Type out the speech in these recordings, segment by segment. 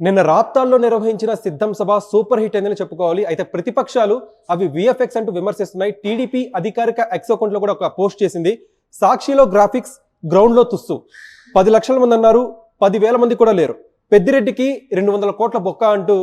నిన్న రాప్తాల్లో నిర్వహించిన సిద్ధం సభ సూపర్ హిట్ అయిందని చెప్పుకోవాలి. అయితే ప్రతిపక్షాలు అవి విఎఫ్ఎక్స్ అంటూ విమర్శిస్తున్నాయి. టీడీపీ అధికారిక ఎక్స్ అకౌంట్లో కూడా ఒక పోస్ట్ చేసింది. సాక్షిలో గ్రాఫిక్స్ గ్రౌండ్లో తుస్సు. పది లక్షల మంది అన్నారు. పదివేల మంది కూడా లేరు. పెద్దిరెడ్డికి రెండు వందల కోట్ల బొక్క అంటూ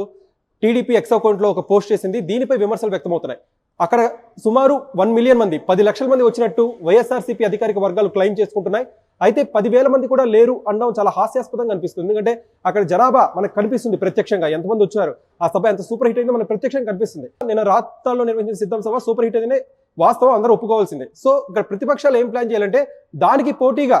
టీడీపీ ఎక్స్ అకౌంట్లో ఒక పోస్ట్ చేసింది. దీనిపై విమర్శలు వ్యక్తమవుతున్నాయి. అక్కడ సుమారు వన్ మిలియన్ మంది పది లక్షల మంది వచ్చినట్టు వైఎస్ఆర్సీపీ అధికారిక వర్గాలు క్లెయిమ్ చేసుకుంటున్నాయి. అయితే పదివేల మంది కూడా లేరు అనడం చాలా హాస్యాస్పదంగా అనిపిస్తుంది. ఎందుకంటే అక్కడ జనాభా మనకు కనిపిస్తుంది ప్రత్యక్షంగా. ఎంతమంది వచ్చారు ఆ సభ ఎంత సూపర్ హిట్ అయిందో మనకు ప్రత్యక్షంగా కనిపిస్తుంది. నేను రాష్ట్రాల్లో నిర్వహించిన సిద్ధం సభ సూపర్ హిట్ అయిందనే వాస్తవం అందరూ ఒప్పుకోవాల్సిందే. సో ఇక్కడ ప్రతిపక్షాలు ఏం ప్లాన్ చేయాలంటే దానికి పోటీగా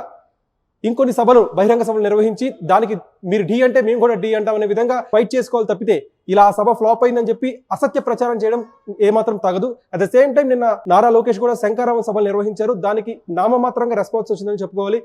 ఇంకొన్ని సభలు బహిరంగ సభలు నిర్వహించి దానికి మీరు ఢీ అంటే మేము కూడా డి అంటాం అనే విధంగా ఫైట్ చేసుకోవాలి తప్పితే ఇలా సభ ఫ్లాప్ అయిందని చెప్పి అసత్య ప్రచారం చేయడం ఏమాత్రం తగదు. అట్ ద సేమ్ టైం నిన్న నారా లోకేష్ కూడా శంకారావం సభలు నిర్వహించారు. దానికి నామమాత్రంగా రెస్పాన్స్ వచ్చిందని చెప్పుకోవాలి.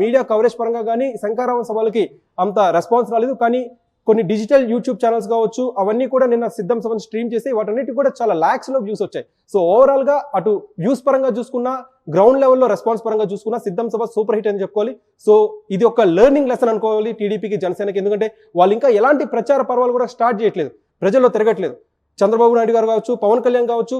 మీడియా కవరేజ్ పరంగా కానీ శంకారావం సభలకి అంత రెస్పాన్స్ రాలేదు. కానీ కొన్ని డిజిటల్ యూట్యూబ్ ఛానల్స్ కావచ్చు అవన్నీ కూడా నిన్న సిద్ధం సభను స్ట్రీమ్ చేసి వాటన్నిటి కూడా చాలా ల్యాక్స్లో వ్యూస్ వచ్చాయి. సో ఓవరాల్గా అటు వ్యూస్ పరంగా చూసుకున్నా గ్రౌండ్ లెవెల్లో రెస్పాన్స్ పరంగా చూసుకున్నా సిద్ధం సభ సూపర్ హిట్ అని చెప్పుకోవాలి. సో ఇది ఒక లెర్నింగ్ లెసన్ అనుకోవాలి టీడీపీకి జనసేనకి. ఎందుకంటే వాళ్ళు ఇంకా ఎలాంటి ప్రచార పర్వాలు కూడా స్టార్ట్ చేయట్లేదు. ప్రజల్లో తిరగట్లేదు. చంద్రబాబు నాయుడు గారు కావచ్చు పవన్ కళ్యాణ్ కావచ్చు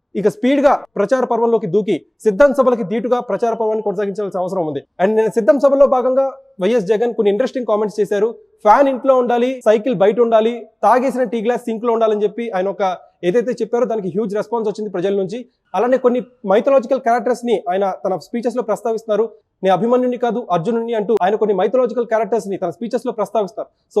ఇక స్పీడ్గా ప్రచార పర్వంలోకి దూకి సిద్ధం సభలకి దీటుగా ప్రచార పర్వాన్ని కొనసాగించాల్సిన అవసరం ఉంది. అండ్ నేను సిద్ధం సభలో భాగంగా వైఎస్ జగన్ కొన్ని ఇంట్రెస్టింగ్ కామెంట్స్ చేశారు. ఫ్యాన్ ఇంట్లో ఉండాలి సైకిల్ బయట ఉండాలి తాగేసిన టీ గ్లాస్ సింక్లో ఉండాలని చెప్పి ఆయన ఒక ఏదైతే చెప్పారో దానికి హ్యూజ్ రెస్పాన్స్ వచ్చింది ప్రజల నుంచి. అలానే కొన్ని మైథలాజికల్ క్యారెక్టర్స్ని ఆయన తన స్పీచెస్లో ప్రస్తావిస్తున్నారు. నేను అభిమన్యుని కాదు అర్జునుని అంటూ ఆయన కొన్ని మైథలాజికల్ క్యారెక్టర్స్ని తన స్పీచెస్లో ప్రస్తావిస్తారు సో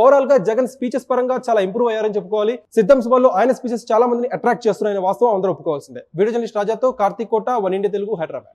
ఓవరాల్గా జగన్ స్పీచెస్ పరంగా చాలా ఇంప్రూవ్ అయ్యారని చెప్పుకోవాలి. సిద్ధం సభలో ఆయన స్పీచెస్ చాలా మందిని అట్రాక్ట్ చేస్తున్నాయని వాస్తవం అందరూ ఒప్పుకోవాల్సిందే. వీడియో జర్నలిస్ట్ రాజాతో కార్తీక్ కోట వన్ ఇండియా తెలుగు హైదరాబాద్